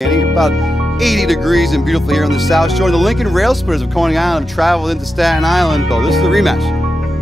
About 80 degrees and beautiful here on the South Shore. The Lincoln Rail Splitters of Coney Island have traveled into Staten Island. So this is the rematch.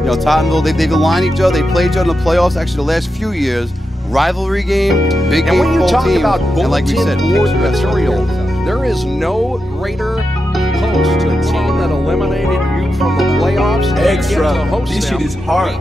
You know, Tottenville, they, they've aligned each other. They played each other in the playoffs actually the last few years. Rivalry game, big and game when you full talk team. about and like we said, bulletin board material, material. there is no greater host to a team that eliminated you from the playoffs. Extra. to host This shit is hard.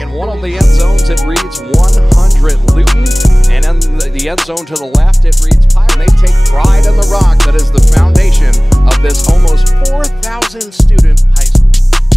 In one of the end zones, it reads 100 Luton, and in the, end zone to the left, it reads Pirate. They take pride in the rock that is the foundation of this almost 4,000 student high school.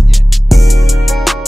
Hey,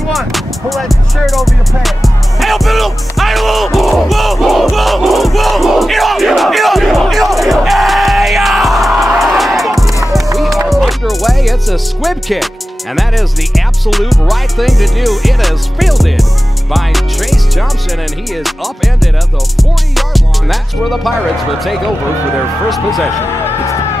a squib kick, and that is the absolute right thing to do. It is fielded by Chase Thompson, and he is upended at the 40-yard line. That's where the Pirates will take over for their first possession.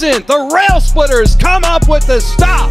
Doesn't. The rail splitters come up with the stop.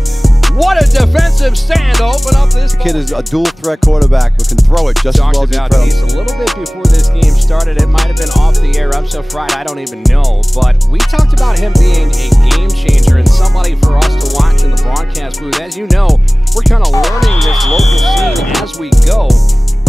What a defensive stand to open up this Kid is a dual threat quarterback, but can throw it just as Talked well as he about a little bit before this game started. It might have been off the air. I'm so fried, I don't even know. But we talked about him being a game changer and somebody for us to watch in the broadcast booth. As you know, we're kind of learning this local scene as we go,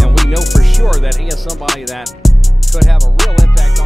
and we know for sure that he is somebody that could have a real impact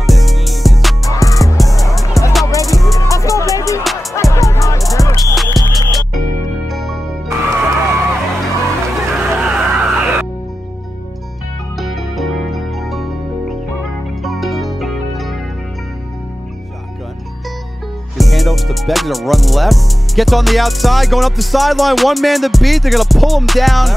handoffs to Beggs to run left. Gets on the outside, going up the sideline. One man to beat. They're going to pull him down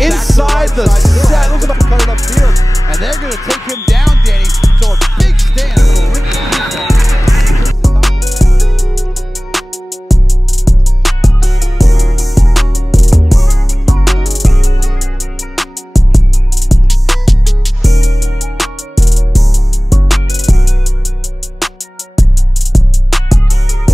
inside the set. Looks like to cut it upfield. And they're going to take him down, Danny. So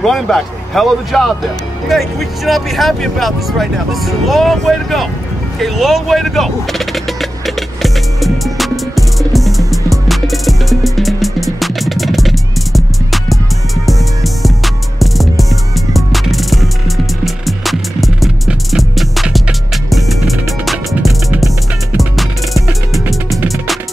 running backs. Hell of a job there. Man, we should not be happy about this right now. This is a long way to go. Okay, long way to go.